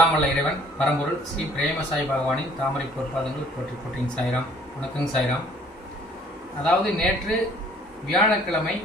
எல்லாம் வல்ல இறைவன் பரம்பொருள் ஸ்ரீ பிரேம சாய் பகவானின் தாமரை பொற்பாதங்கள் போற்றி போற்றிங் சாய்ராம். வணக்கம் சாய்ராம். அதாவது நேற்று வியாழக்கிழமை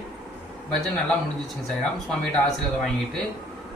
பஜன் எல்லாம் முடிஞ்சிச்சுங்க சாய்ராம். சுவாமிகிட்ட ஆசீர்வாதம் வாங்கிட்டு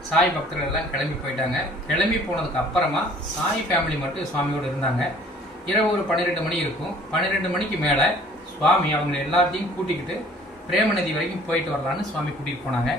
சாய் பக்தர்கள் எல்லாம் கிளம்பி போயிட்டாங்க. கிளம்பி போனதுக்கு அப்புறமா சாய் ஃபேமிலி மட்டும் சுவாமியோடு இருந்தாங்க. இரவு ஒரு பன்னிரெண்டு மணி இருக்கும். பன்னிரெண்டு மணிக்கு மேலே சுவாமி அவங்க எல்லாத்தையும் கூட்டிக்கிட்டு பிரேமநதி வரைக்கும் போயிட்டு வரலான்னு சுவாமி கூட்டிகிட்டு போனாங்க.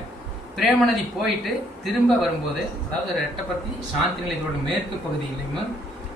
பிரேமநதி போயிட்டு திரும்ப வரும்போது அதாவது ரெட்டப்பத்தி சாந்தி நிலையத்தோட மேற்கு பகுதியிலையும்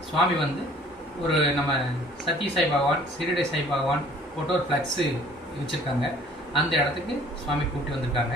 சுவாமி வந்து ஒரு நம்ம சத்ய சாய் பகவான் சிறுடை சாய் பகவான் போட்டு ஒரு ஃப்ளக்ஸு வச்சுருக்காங்க. அந்த இடத்துக்கு சுவாமி கூப்பிட்டு வந்திருக்காங்க.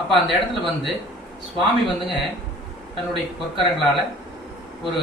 அப்போ அந்த இடத்துல வந்து சுவாமி வந்துங்க தன்னுடைய பொற்கரங்களால் ஒரு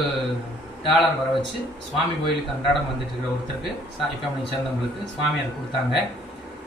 டாலர் வர வச்சு சுவாமி கோயிலுக்கு அன்றாடம் வந்துட்டு இருக்கிற ஒருத்தருக்கு சாய் ஃபேமிலியை சேர்ந்தவங்களுக்கு சுவாமி அதை கொடுத்தாங்க.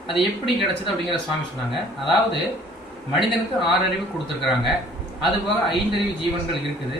அது எப்படி கிடச்சிது அப்படிங்கிற சுவாமி சொன்னாங்க. அதாவது மனிதனுக்கு ஆறு அறிவு கொடுத்துருக்குறாங்க. அது போக ஐந்தறிவு ஜீவன்கள் இருக்குது.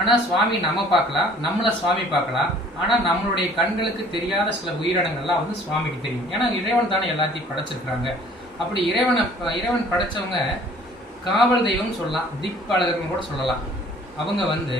ஆனால் சுவாமி நம்ம பார்க்கலாம் நம்மளை சுவாமி பார்க்கலாம். ஆனால் நம்மளுடைய கண்களுக்கு தெரியாத சில உயிரினங்கள்லாம் வந்து சுவாமிக்கு தெரியும். ஏன்னா இறைவன் தானே எல்லாத்தையும் படைச்சிருக்கிறாங்க. அப்படி இறைவனை இறைவன் படைச்சவங்க காவல் தெய்வம்னு சொல்லலாம் திக்பாலகர்னு கூட சொல்லலாம். அவங்க வந்து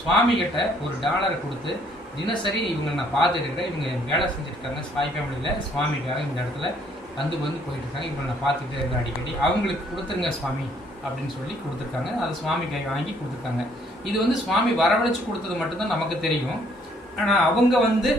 சுவாமி கிட்ட ஒரு டாலரை கொடுத்து தினசரி இவங்க நான் பார்த்துட்டு இருக்கிறேன் இவங்க வேலை செஞ்சுருக்காங்க இருக்காங்க ஸ்வாய் ஃபேமிலியில் சுவாமிக்காக இந்த இடத்துல வந்து வந்து போயிட்டுருக்காங்க. இப்போ நான் பார்த்துட்டே இருக்கேன் அடிக்கடி. அவங்களுக்கு கொடுத்துருங்க சுவாமி அப்படின்னு சொல்லி கொடுத்துருக்காங்க. அதை சுவாமி கை வாங்கி கொடுத்துருக்காங்க. இது வந்து சுவாமி வரவழைச்சு கொடுத்தது மட்டும்தான் நமக்கு தெரியும். ஆனால் அவங்க வந்து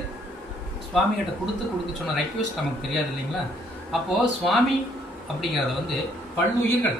சுவாமிகிட்ட கொடுத்து கொடுக்க சொன்ன ரெக்வஸ்ட் நமக்கு தெரியாது இல்லைங்களா? அப்போது சுவாமி அப்படிங்கிறத வந்து பல்லுயிர்கள்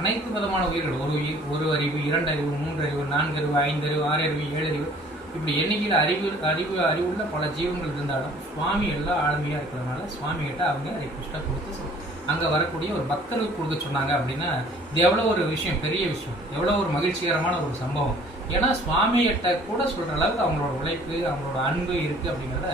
அனைத்து விதமான உயிர்கள் ஒரு உயிர் ஒரு அறிவு இரண்டு அறிவு மூன்று அறிவு நான்கு அறிவு ஐந்து அறிவு ஆறு அறிவு ஏழு அறிவு இப்படி எண்ணிக்கையில் அறிவு அறிவு அறிவுள்ள பல ஜீவங்கள் இருந்தாலும் சுவாமி எல்லாம் ஆளுமையாக இருக்கிறதுனால சுவாமிகிட்ட அவங்க ரெக்வஸ்ட்டாக கொடுத்து அங்கே வரக்கூடிய ஒரு பக்தர்கள் கொடுக்க சொன்னாங்க அப்படின்னா இது எவ்வளோ ஒரு விஷயம் பெரிய விஷயம். எவ்வளோ ஒரு மகிழ்ச்சிகரமான ஒரு சம்பவம். ஏன்னா சுவாமிகிட்ட கூட சொல்கிற அளவுக்கு அவங்களோட உழைப்பு அவங்களோட அன்பு இருக்குது அப்படிங்கிறத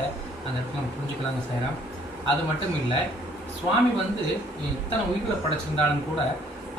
அந்த இடத்துல நம்ம புரிஞ்சுக்கலாங்க சேரம் அது மட்டும் இல்லை சுவாமி வந்து இத்தனை உயிர்களை படைச்சிருந்தாலும் கூட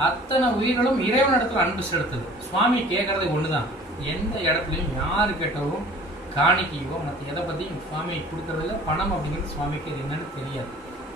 அத்தனை உயிர்களும் இறைவனிடத்துல அன்பு செலுத்துது. சுவாமி கேட்குறதே ஒன்று தான் எந்த இடத்துலையும் யாரு கேட்டாலும் காணிக்கையோ மற்ற எதை பற்றியும் சுவாமி கொடுக்குறதில்ல. பணம் அப்படிங்கிறது சுவாமிக்கு என்னன்னு தெரியாது.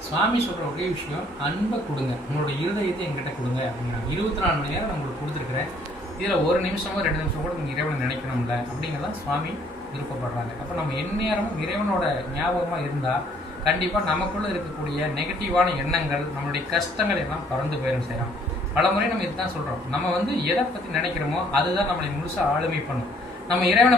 சுவாமி சொல்கிற ஒரே விஷயம் அன்பை கொடுங்க. உங்களோட இருதயத்தை எங்கிட்ட கொடுங்க அப்படிங்கிறாங்க. இருபத்தி நாலு மணி நேரம் நான் உங்களுக்கு கொடுத்துருக்குறேன். இதில் ஒரு நிமிஷமோ ரெண்டு நிமிஷம் கூட நீங்கள் இறைவனை நினைக்கணும்ல அப்படிங்கிறதான் சுவாமி விருப்பப்படுறாங்க. அப்போ நம்ம எந்நேரமும் இறைவனோட ஞாபகமாக இருந்தால் கண்டிப்பாக நமக்குள்ளே இருக்கக்கூடிய நெகட்டிவான எண்ணங்கள் நம்மளுடைய கஷ்டங்கள் எல்லாம் பறந்து போயிடும் செய்யலாம் பல முறை நம்ம இதுதான் சொல்கிறோம் நம்ம வந்து எதை பற்றி நினைக்கிறோமோ அதுதான் நம்மளை முழுசாக ஆளுமை பண்ணும். நம்ம இறைவனை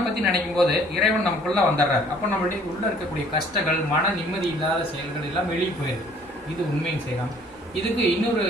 பற்றி நினைக்கும் போது இறைவன் நமக்குள்ளே வந்துடுறாரு. அப்போ நம்மளுடைய உள்ளே இருக்கக்கூடிய கஷ்டங்கள் மன நிம்மதி இல்லாத செயல்கள் எல்லாம் வெளியே போயிடுது. இது உண்மையும் செய்யலாம் இதுக்கு இன்னொரு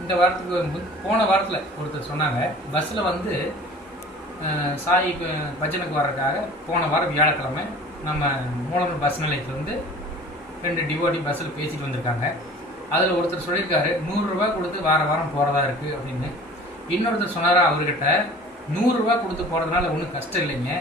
இந்த வாரத்துக்கு போன வாரத்தில் ஒருத்தர் சொன்னாங்க பஸ்ஸில் வந்து சாய் பஜனுக்கு வர்றதுக்காக போன வாரம் வியாழக்கிழமை நம்ம மூலமூர் பஸ் நிலையத்துலேருந்து ரெண்டு டிவோடி பஸ்ஸில் பேசிட்டு வந்திருக்காங்க. அதில் ஒருத்தர் சொல்லியிருக்காரு நூறுரூவா கொடுத்து வார வாரம் போகிறதா இருக்குது அப்படின்னு. இன்னொருத்தர் சொன்னாரா அவர்கிட்ட நூறுரூவா கொடுத்து போகிறதுனால ஒன்றும் கஷ்டம் இல்லைங்க.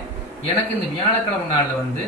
எனக்கு இந்த வியாழக்கிழமை நாளில் வந்து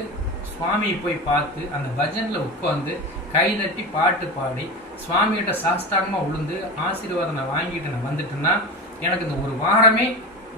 சுவாமியை போய் பார்த்து அந்த பஜனில் உட்காந்து கை தட்டி பாட்டு பாடி சுவாமிகிட்ட சாஸ்தாகமாக உளுந்து ஆசீர்வாதம் நான் வாங்கிட்டு நான் வந்துட்டேன்னா எனக்கு இந்த ஒரு வாரமே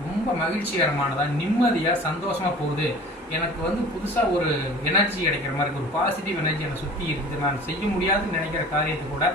ரொம்ப மகிழ்ச்சிகரமானதாக நிம்மதியாக சந்தோஷமாக போகுது. எனக்கு வந்து புதுசாக ஒரு எனர்ஜி கிடைக்கிற மாதிரி இருக்கு. ஒரு பாசிட்டிவ் எனர்ஜி என்னை சுற்றி இருக்குது. நான் செய்ய முடியாதுன்னு நினைக்கிற காரியத்தை கூட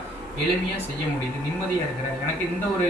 எளிமையாக செய்ய முடியுது. நிம்மதியாக இருக்கிறேன் எனக்கு இந்த ஒரு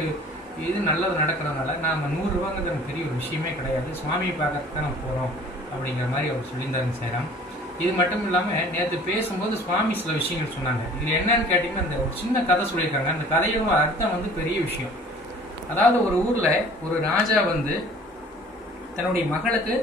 இது நல்லது நடக்கிறதுனால நாம் நூறுரூவாங்கிறது எனக்கு பெரிய ஒரு விஷயமே கிடையாது. சுவாமியை பார்க்கறதுக்கு தான் போகிறோம் அப்படிங்கிற மாதிரி அவர் சொல்லியிருந்தாருங்க சேரம் இது மட்டும் இல்லாமல் நேற்று பேசும்போது சுவாமி சில விஷயங்கள் சொன்னாங்க. இதில் என்னன்னு கேட்டிங்கன்னா அந்த ஒரு சின்ன கதை சொல்லியிருக்காங்க. அந்த கதையோட அர்த்தம் வந்து பெரிய விஷயம். அதாவது ஒரு ஊரில் ஒரு ராஜா வந்து தன்னுடைய மகளுக்கு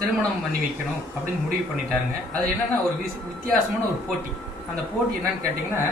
திருமணம் பண்ணி வைக்கணும் அப்படின்னு முடிவு பண்ணிட்டாருங்க. அது என்னென்னா ஒரு விசி வித்தியாசமான ஒரு போட்டி. அந்த போட்டி என்னன்னு கேட்டிங்கன்னா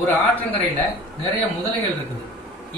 ஒரு ஆற்றங்கரையில் நிறைய முதலைகள் இருக்குது.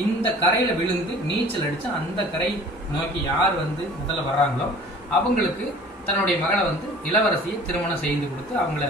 இந்த கரையில் விழுந்து நீச்சல் அடித்து அந்த கரை நோக்கி யார் வந்து முதல்ல வர்றாங்களோ அவங்களுக்கு தன்னுடைய மகளை வந்து இளவரசியை திருமணம் செய்து கொடுத்து அவங்கள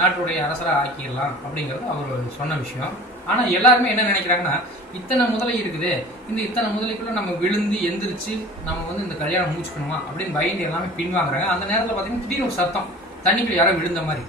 நாட்டுடைய அரசராக ஆக்கிடலாம் அப்படிங்கிறது அவர் சொன்ன விஷயம். ஆனால் எல்லாருமே என்ன நினைக்கிறாங்கன்னா இத்தனை முதலை இருக்குது இந்த இத்தனை முதலைக்குள்ள நம்ம விழுந்து எந்திரிச்சு நம்ம வந்து இந்த கல்யாணம் மூச்சுக்கணுமா அப்படின்னு பயந்து எல்லாமே பின்வாங்குறாங்க. அந்த நேரத்தில் பார்த்தீங்கன்னா திடீர்னு ஒரு சத்தம். தண்ணிக்குள்ள யாரோ விழுந்த மாதிரி.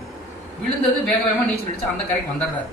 விழுந்தது வேக வேகமாக நீச்சல் அடிச்சு அந்த கரைக்கு வந்துடுறாரு.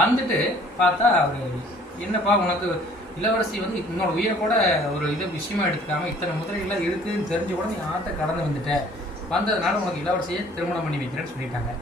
வந்துட்டு பார்த்தா அவர் என்னப்பா உனக்கு இளவரசி வந்து இன்னொரு உயிரை கூட ஒரு இதை விஷயமா எடுத்துக்காம இத்தனை முதலைகள்லாம் இருக்குதுன்னு தெரிஞ்ச கூட நீ ஆட்ட கடந்து வந்துட்ட. வந்ததுனால உனக்கு இளவரசியை திருமணம் பண்ணி வைக்கிறேன்னு சொல்லிட்டாங்க.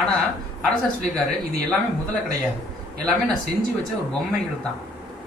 ஆனால் அரசர் சொல்லியிருக்காரு இது எல்லாமே முதலை கிடையாது. எல்லாமே நான் செஞ்சு வச்ச ஒரு பொம்மைகள் தான்.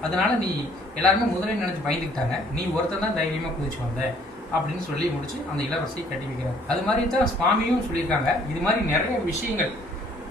அதனால நீ எல்லாருமே முதலை நினைச்சு பயந்துக்கிட்டாங்க. நீ ஒருத்தன் தான் தைரியமாக குதிச்சு வந்த அப்படின்னு சொல்லி முடிச்சு அந்த இளவரசியை கட்டி வைக்கிறார். அது மாதிரி தான் சுவாமியும் சொல்லியிருக்காங்க. இது மாதிரி நிறைய விஷயங்கள்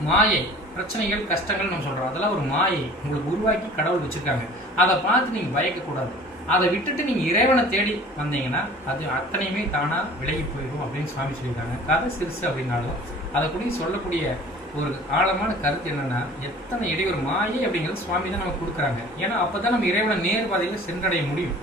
மாயை பிரச்சனைகள் கஷ்டங்கள் நம்ம சொல்றோம். அதெல்லாம் ஒரு மாயை உங்களுக்கு உருவாக்கி கடவுள் வச்சிருக்காங்க. அதை பார்த்து நீங்க பயக்கக்கூடாது. அதை விட்டுட்டு நீங்க இறைவனை தேடி வந்தீங்கன்னா அது அத்தனையுமே தானா விலகி போயிடும் அப்படின்னு சுவாமி சொல்லியிருக்காங்க. கதை சிறுசு அப்படின்னாலும் அதை கூட சொல்லக்கூடிய ஒரு ஆழமான கருத்து என்னன்னா எத்தனை இடையூறு மாயை அப்படிங்கிறது சுவாமி தான் நமக்கு கொடுக்குறாங்க. ஏன்னா அப்போ தான் நம்ம இறைவனை நேர் பாதையில் சென்றடைய முடியும்.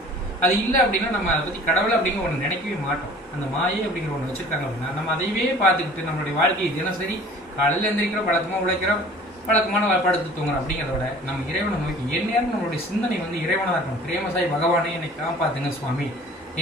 அது இல்லை அப்படின்னா நம்ம அதை பற்றி கடவுளை அப்படிங்கிற ஒன்று நினைக்கவே மாட்டோம். அந்த மாயை அப்படிங்கிற ஒன்று வச்சுருக்காங்க அப்படின்னா நம்ம அதையவே பார்த்துக்கிட்டு நம்மளுடைய வாழ்க்கையை தினசரி காலையில் எந்திரிக்கிறோம் பழக்கமாக உழைக்கிறோம் வழக்கமான படுத்து தூங்குறோம் அப்படிங்கிறத விட நம்ம இறைவனை நோக்கி எந்நேரம் நம்மளுடைய சிந்தனை வந்து இறைவனாக இருக்கணும். பிரேமசாய் பகவானே என்னை காப்பாத்துங்க சுவாமி.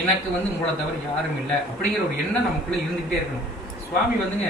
எனக்கு வந்து உங்களை தவிர யாரும் இல்லை அப்படிங்கிற ஒரு எண்ணம் நமக்குள்ளே இருந்துகிட்டே இருக்கணும். சுவாமி வந்துங்க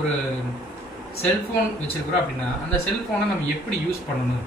ஒரு செல்ஃபோன் வச்சுருக்குறோம் அப்படின்னா அந்த செல்ஃபோனை நம்ம எப்படி யூஸ் பண்ணணும்?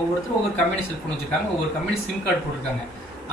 ஒவ்வொருத்தரும் ஒவ்வொரு கம்பெனி செல்ஃபோன் வச்சிருக்காங்க ஒவ்வொரு கம்பெனி சிம் கார்டு போட்டிருக்காங்க.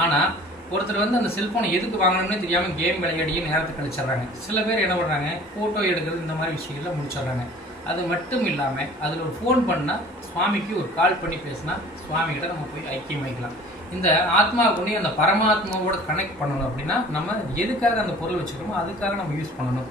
ஆனால் ஒருத்தர் வந்து அந்த செல்ஃபோனை எதுக்கு வாங்கணும்னே தெரியாமல் கேம் விளையாடியே நேரத்தை கழிச்சிடுறாங்க. சில பேர் என்ன பண்ணுறாங்க ஃபோட்டோ எடுக்கிறது இந்த மாதிரி விஷயங்கள்லாம் முடிச்சிடுறாங்க. அது மட்டும் இல்லாமல் அதில் ஒரு ஃபோன் பண்ணால் சுவாமிக்கு ஒரு கால் பண்ணி பேசினா சுவாமிகிட்ட நம்ம போய் ஐக்கியம் வைக்கலாம் இந்த ஆத்மாவை கொண்டு அந்த பரமாத்மாவோட கனெக்ட் பண்ணணும் அப்படின்னா நம்ம எதுக்காக அந்த பொருள் வச்சுக்கிறோமோ அதுக்காக நம்ம யூஸ் பண்ணணும்.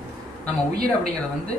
நம்ம உயிர் அப்படிங்கிறது வந்து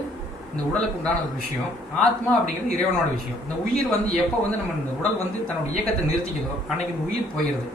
இந்த உடலுக்கு உண்டான ஒரு விஷயம் ஆத்மா அப்படிங்கிறது இறைவனோட விஷயம். இந்த உயிர் வந்து எப்போ வந்து நம்ம இந்த உடல் வந்து தன்னோட இயக்கத்தை நிறுத்திக்கிறதோ அன்னைக்கு இந்த உயிர் போயிடுது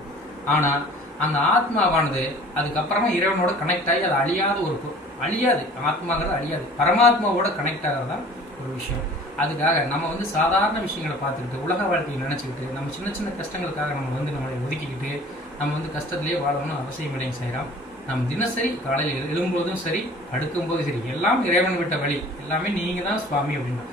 ஆனால் அந்த ஆத்மாவானது அதுக்கப்புறமா இறைவனோட கனெக்ட் ஆகி அது அழியாத ஒரு அழியாது. ஆத்மாங்கிறது அழியாது. பரமாத்மாவோட கனெக்ட் ஆகிறது தான் ஒரு விஷயம். அதுக்காக நம்ம வந்து சாதாரண விஷயங்களை பார்த்துக்கிட்டு உலக வாழ்க்கையை நினச்சிக்கிட்டு நம்ம சின்ன சின்ன கஷ்டங்களுக்காக நம்ம வந்து நம்மளை ஒதுக்கிக்கிட்டு நம்ம வந்து கஷ்டத்துலேயே வாழணும்னு அவசியம் இல்லைங்க செய்கிறோம் நம் தினசரி காலையில் எழும்போதும் சரி படுக்கும்போதும் சரி எல்லாம் இறைவன் விட்ட வழி. எல்லாமே நீங்கள் தான் சுவாமி அப்படின்னா.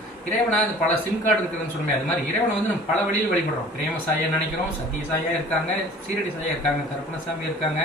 இறைவனாக இந்த பல சிம் கார்டு இருக்குதுன்னு சொல்லுமே அது மாதிரி இறைவனை வந்து நம்ம பல வழியில் வழிபடுறோம். பிரேம சாயா நினைக்கிறோம் சத்திய சாயா இருக்காங்க சீரடி சாயா இருக்காங்க கருப்பணசாமி இருக்காங்க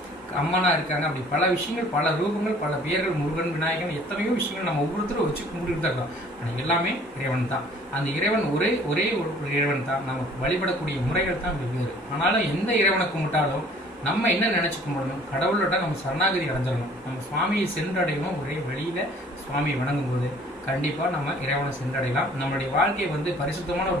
அம்மனா இருக்காங்க அப்படி பல விஷயங்கள் பல ரூபங்கள் பல பெயர்கள் முருகன் விநாயகன் எத்தனையோ விஷயங்கள் நம்ம ஒவ்வொருத்தரும் வச்சு கும்பிட்டு தான் இருக்கோம். ஆனால் எல்லாமே இறைவன் தான். அந்த இறைவன் ஒரே ஒரே ஒரு இறைவன் தான். நம்ம வழிபடக்கூடிய முறைகள் தான் வெவ்வேறு. ஆனாலும் எந்த இறைவனை கும்பிட்டாலும் நம்ம என்ன நினைச்சு முடியும்? கடவுளோட நம்ம சரணாகதி அடைஞ்சிடணும். நம்ம சுவாமியை சென்றடையணும் ஒரே வெளியில சுவாமியை வணங்கும் போது கண்டிப்பாக நம்ம இறைவனை சென்றடையலாம். நம்மளுடைய வாழ்க்கையை வந்து பரிசுத்தமான ஒரு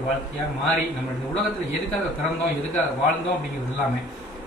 வாழ்க்கையாக மாறி நம்மளுடைய உலகத்தில் எதுக்காக பிறந்தோம் எதுக்காக வாழ்ந்தோம் அப்படிங்கிறது எல்லாமே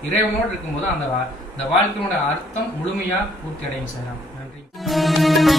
இறைவனோடு இருக்கும்போது அந்த வா- அந்த வாழ்க்கையோட அர்த்தம் முழுமையாக பூர்த்தி அடையும் சார். நன்றி.